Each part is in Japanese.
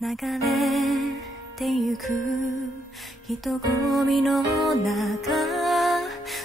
流れてゆく人混みの中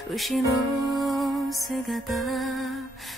後ろ姿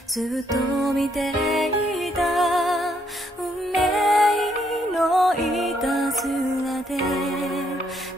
ずっと見ていた運命のいたずらで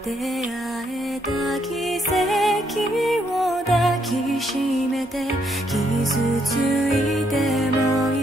出会えた奇跡を抱きしめて傷ついても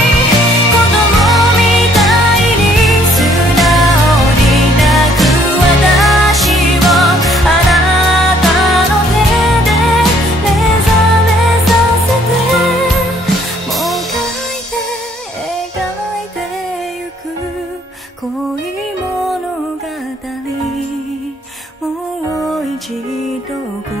渡过。